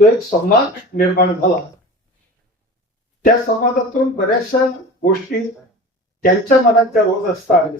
तो एक संवाद निर्माण झाला. त्या संवादातून बऱ्याचशा गोष्टी त्यांच्या मनात त्या रोज असतात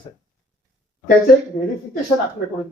त्याचं एक व्हेरिफिकेशन आपल्याकडून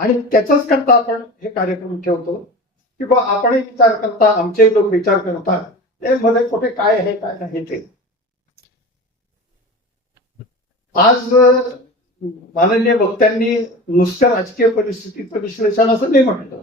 आणि त्याच्याच करता आपण हे कार्यक्रम ठेवतो की बा आपणही विचार करता आमचेही लोक विचार करतात ते मध्ये कुठे काय आहे काय नाही ते. आज माननीय वक्त्यांनी नुसत्या राजकीय परिस्थितीचं विश्लेषण असं नाही म्हटलं.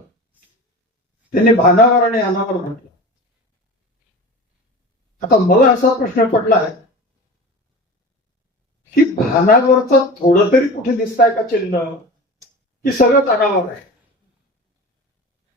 त्यांनी भानावर आणि अनावर म्हटलं. आता मला असा प्रश्न पडलाय की भानावरचं थोडं तरी कुठे दिसतंय का चिन्ह? की सगळंच अनावर आहे?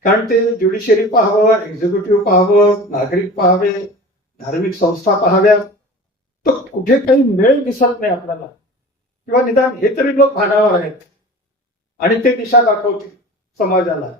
कारण ते ज्युडिशरी पाहावं एक्झिक्युटिव्ह पाहावं नागरिक पाहावे धार्मिक संस्था पाहाव्या तर कुठे काही मेळ दिसत नाही आपल्याला. किंवा निदान हे तरी लोक भानावर आहेत. आणि ते दिशा दाखवतील समाजाला.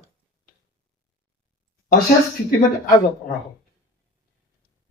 अशा स्थितीमध्ये आज आपण आहोत.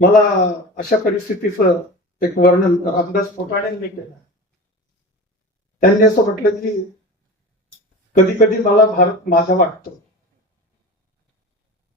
मला अशा परिस्थितीचं एक वर्णन रामदास फोटाण्यांनी केलं. त्यांनी असं म्हटलं की कधी कधी मला भारत माझा वाटतो.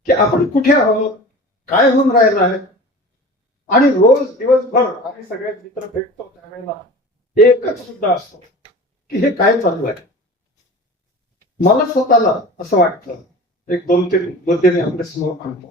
की आपण कुठे आहोत काय होऊन राहिलं आहे आणि रोज दिवसभर आम्ही सगळे मित्र भेटतो त्यावेळेला एकच सुद्धा असतो की हे काय चालू आहे? मला स्वतःला असं वाटतं एक दोन तीन मुद्दे मी आपल्यासमोर मांडतो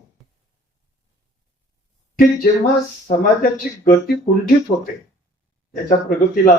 की जेव्हा समाजाची गती कुंठित होते त्याच्या प्रगतीला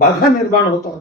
बाधा निर्माण होतात.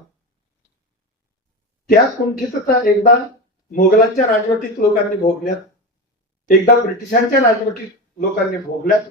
त्या कुंठितता एकदा मोगलांच्या राजवटीत लोकांनी भोगल्यात एकदा ब्रिटिशांच्या राजवटीत लोकांनी भोगल्यात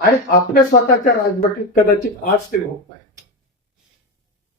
आणि आपल्या स्वतःच्या राजवटीत कदाचित आज ते भोग आहेत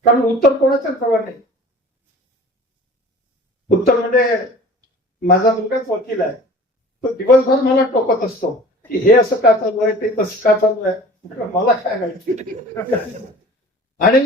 कारण उत्तर कोणाच्या जवळ नाही? उत्तर म्हणजे माझा मुलगाच वकील आहे तो दिवसभर मला टोकत असतो की हे असं का चालू आहे ते तसं का चालू आहे? मला काय माहिती? आणि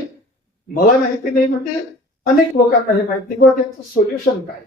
मला माहिती नाही म्हणजे अनेक लोकांना हे माहिती किंवा त्यांचं सोल्युशन काय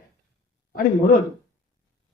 आणि म्हणून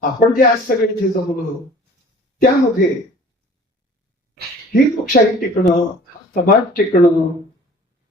आपण जे आज सगळे इथे जमलो त्यामध्ये ही लोकशाही टिकणं समाज टिकणं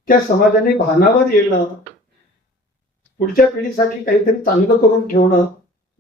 त्या समाजाने भानावर येणं पुढच्या पिढीसाठी काहीतरी चांगलं करून ठेवणं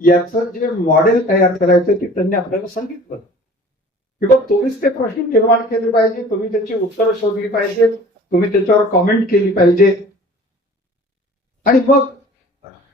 याचं जे मॉडेल तयार करायचं ते त्यांनी आपल्याला सांगितलं. किंवा तुम्हीच ते प्रश्न निर्माण केले पाहिजे तुम्ही त्याची उत्तरं शोधली पाहिजेत तुम्ही त्याच्यावर कॉमेंट केली पाहिजे. आणि मग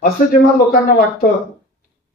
असं जेव्हा लोकांना वाटतं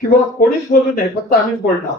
की बाबा कोणीच बोलू नये फक्त आम्हीच बोलणार.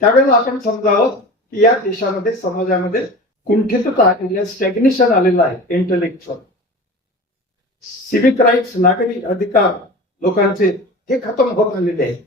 त्यावेळेला आपण समजावं की या देशामध्ये समाजामध्ये कुंठितता आलेलं आहे स्टॅग्नेशन आलेलं आहे इंटेलेक्च्युअल सिविक राईट्स नागरी अधिकार लोकांचे हे खतम होत आलेले आहे.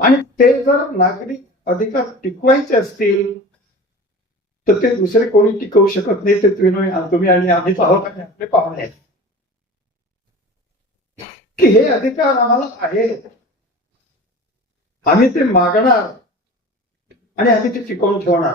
आणि ते जर नागरिक अधिकार टिकवायचे असतील तर ते दुसरे कोणी टिकवू शकत नाही. ते तुम्ही तुम्ही आणि आम्हीच आहोत आणि आपले पाहुणे आहेत. की हे अधिकार आम्हाला आहेत. आम्ही ते मागणार आणि आम्ही ते टिकवून ठेवणार.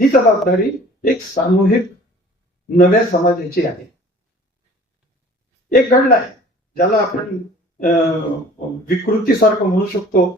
ही जबाबदारी एक सामूहिक नव्या समाजाची आहे. एक घडलाय ज्याला आपण विकृतीसारखं म्हणू शकतो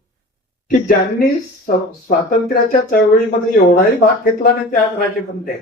की ज्यांनी स्वातंत्र्याच्या चळवळीमध्ये एवढाही भाग घेतला नाही ते आज राजे बनले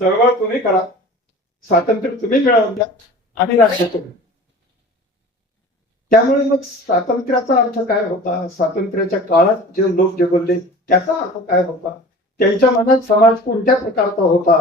चळवळ तुम्ही करा. स्वातंत्र्य तुम्ही मिळवून द्या. आणि राज्य तुम्ही त्यामुळे मग स्वातंत्र्याचा अर्थ काय होता? स्वातंत्र्याच्या काळात जे लोक जे बोलले त्याचा अर्थ काय होता? त्यांच्या मनात समाज कोणत्या प्रकारचा होता?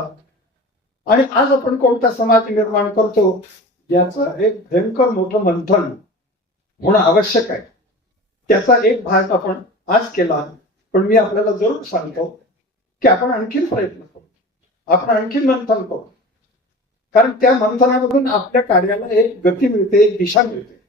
आणि आज आपण कोणता समाज निर्माण करतो? याचं एक भयंकर मोठं मंथन होणं आवश्यक आहे. त्याचा एक भाग आपण आज केला पण मी आपल्याला जरूर सांगतो की आपण आणखीन प्रयत्न करू. आपण आणखीन मंथन करू. कारण त्या मंथनामधून आपल्या कार्याला एक गती मिळते एक दिशा मिळते.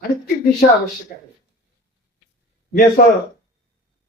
आणि ती दिशा आवश्यक आहे. मी असं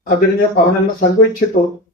आदरणीय पाहुण्यांना सांगू इच्छितो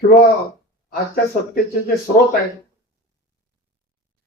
किंवा आजच्या सत्तेचे जे स्रोत आहेत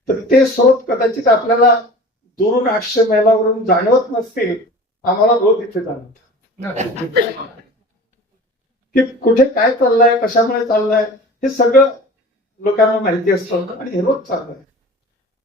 तर ते स्रोत कदाचित आपल्याला दुरून आठशे मैलावरून जाणवत नसतील आम्हाला रोज इथे जाणवत. की कुठे काय चाललंय कशामुळे चाललंय हे सगळं लोकांना माहिती असतं आणि हे रोज चाललंय.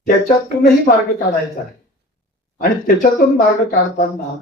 त्याच्यातूनही मार्ग काढायचा आहे. आणि त्याच्यातून मार्ग काढताना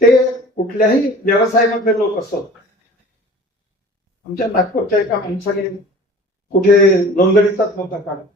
ते कुठल्याही व्यवसायामधले लोक असत आमच्या नागपूरच्या एका माणसाने कुठे नोंदणीचाच नव्हता काढला.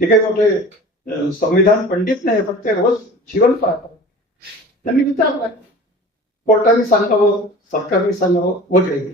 जे काही मोठे संविधान पंडित नाही फक्त रोज जीवन पाहतात. त्यांनी विचारलं कोर्टाने सांगावं सरकारने सांगावं वगैरे.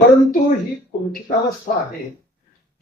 परंतु ही कुंठितावस्था आहे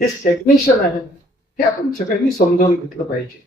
हे स्टॅग्नेशन आहे हे आपण सगळ्यांनी समजावून घेतलं पाहिजे.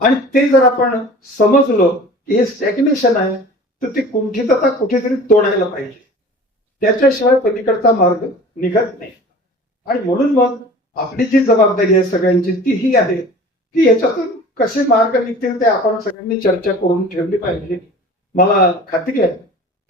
आणि ते जर आपण समजलो की हे स्टॅग्नेशन आहे तर ती कुंठितता कुठेतरी तोडायला पाहिजे. त्याच्याशिवाय पलीकडचा मार्ग निघत नाही. आणि म्हणून मग आपली जी जबाबदारी आहे सगळ्यांची ती ही आहे की याच्यातून कसे मार्ग निघतील ते आपण सगळ्यांनी चर्चा करून ठेवली पाहिजे. मला खात्री आहे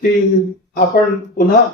की आपण पुन्हा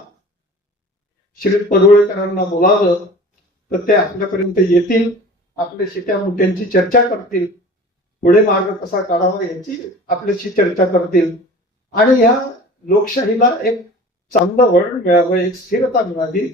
श्री पडोळेकरांना बोलावलं तर ते आपल्यापर्यंत येतील आपल्या शिट्या मुद्द्यांची चर्चा करतील पुढे मार्ग कसा काढावा याची आपल्याशी चर्चा करतील. आणि ह्या लोकशाहीला एक चांगलं वळण मिळावं एक स्थिरता मिळावी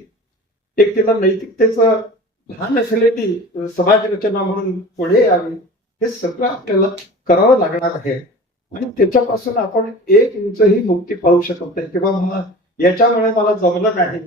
एक तिला नैतिकतेचं भान असलेली समाज रचना म्हणून पुढे यावी. हे सगळं आपल्याला करावं लागणार आहे. आणि त्याच्यापासून आपण एक इंचही मुक्ती पाहू शकत नाही. किंवा मला याच्यामुळे मला जमलं नाही.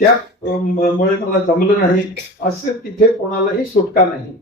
त्यामुळे मला जमलं नाही. असे तिथे कोणालाही सुटका नाही.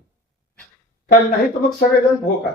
कारण नाही तर मग सगळेजण भोका.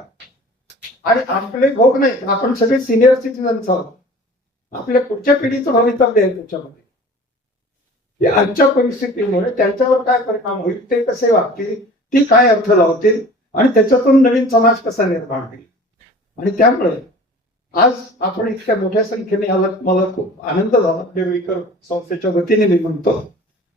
आणि आपले भोग नाही. आपण सगळे सिनियर सिटीजन्स आहोत. आपल्या पुढच्या पिढीचं भवितव्य आहे त्याच्यामध्ये. या आजच्या परिस्थितीमुळे त्यांच्यावर काय परिणाम होईल ते कसे वागतील ती काय अर्थ लावतील आणि त्याच्यातून नवीन समाज कसा निर्माण होईल? आणि त्यामुळे आज आपण इतक्या मोठ्या संख्येने आलात मला खूप आनंद झाला. देवईकर संस्थेच्या वतीने मी म्हणतो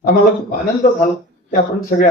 आम्हाला खूप आनंद झाला की आपण सगळे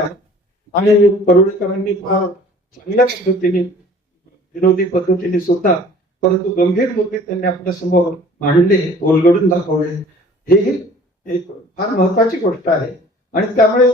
आणि परुळेकरांनी फार चांगल्या पद्धतीने विरोधी पद्धतीने सुद्धा परंतु गंभीर मुद्दे त्यांनी आपल्यासमोर मांडले ओलगडून दाखवले. हे एक फार महत्वाची गोष्ट आहे. आणि त्यामुळे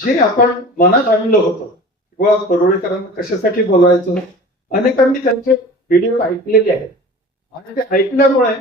जे आपण मनात आणलं होतं किंवा परोळेकरांना कशासाठी बोलवायचं अनेकांनी त्यांचे व्हिडिओ ऐकलेले आहेत. आणि ते ऐकल्यामुळे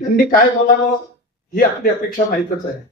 त्यांनी काय बोलावं ही आपली अपेक्षा माहीतच आहे.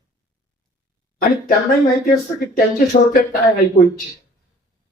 आणि त्यांनाही माहिती असतं की त्यांचे श्रोते काय ऐकू इच्छित.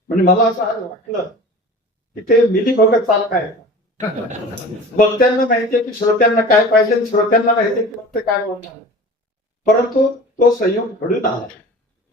म्हणजे मला असं आज वाटलं की ते मिली भगत चाल काय वक्त्यांना आहे की श्रोत्यांना काय पाहिजे श्रोत्यांना श्रोत्यांना माहितीये की वक्ते काय बोलणार परंतु तो संयोग घडून आला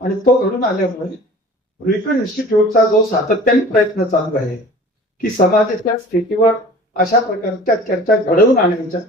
आणि तो घडून आल्यामुळे रिकन इन्स्टिट्यूटचा जो सातत्याने प्रयत्न चालू आहे की समाजाच्या स्थितीवर अशा प्रकारच्या चर्चा घडवून आणायच्या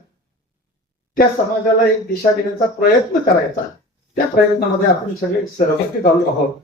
त्या समाजाला एक दिशा देण्याचा प्रयत्न करायचा त्या प्रयत्नामध्ये आपण सगळे सहभागी झालो आहोत.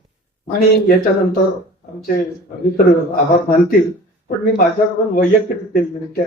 आणि याच्यानंतर आमचे मित्र आभार मानतील पण मी माझ्याकडून वैयक्तिकरित्या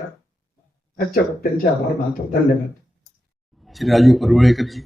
आजच्या वक्त्यांचे आभार मानतो. धन्यवाद. श्री राजीव परुळेकरजी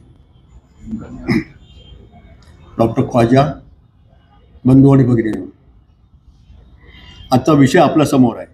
डॉक्टर ख्वाजा बंधू आणि भगिनी आजचा विषय आपल्यासमोर आहे.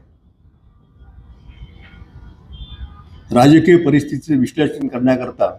राजकीय परिस्थितीचे विश्लेषण करण्याकरता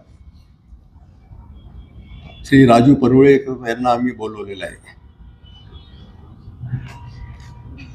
श्री राजू परुळेकर यांना आम्ही बोलवलेलं आहे.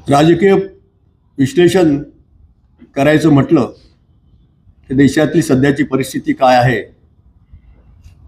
राजकीय विश्लेषण करायचं म्हटलं तर देशातली सध्याची परिस्थिती काय आहे?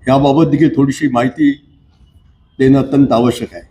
याबाबत देखील थोडीशी माहिती देणं अत्यंत आवश्यक आहे.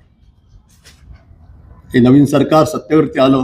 हे नवीन सरकार सत्तेवरती आलं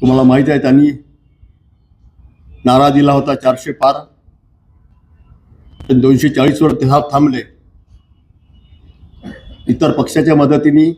तुम्हाला माहिती आहे त्यांनी नारा दिला होता चारशे पार. पण दोनशे चाळीसवर ते थांबले. इतर पक्षाच्या मदतीने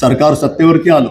सरकार सत्तेवरती आलं.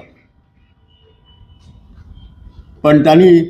पण त्यांनी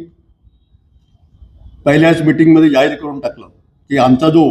पहिल्याच मीटिंगमध्ये जाहीर करून टाकलं की आमचा जो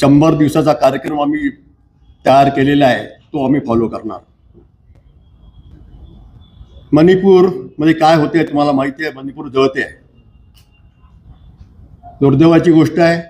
शंभर दिवसाचा कार्यक्रम आम्ही तयार केलेला आहे तो आम्ही फॉलो करणार. मणिपूरमध्ये काय होते तुम्हाला माहिती आहे? मणिपूर जळते. आहे दुर्दैवाची गोष्ट आहे.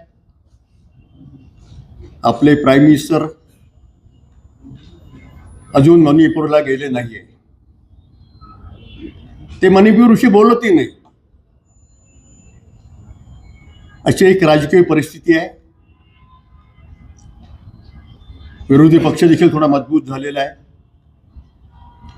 आपले प्राईम मिनिस्टर अजून मणिपूरला गेले नाहीये. ते मणिपूरशी बोलतही नाही. अशी एक राजकीय परिस्थिती आहे. विरोधी पक्ष देखील थोडा मजबूत झालेला आहे.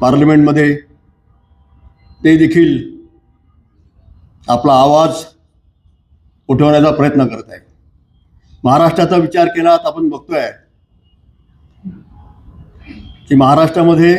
पार्लमेंटमध्ये ते देखील आपला आवाज उठवण्याचा प्रयत्न करत आहे महाराष्ट्राचा विचार केला तर आपण बघतोय की महाराष्ट्रामध्ये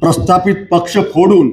प्रस्थापित पक्ष फोडून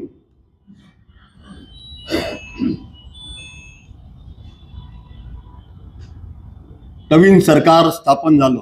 नवीन सरकार स्थापन झालं.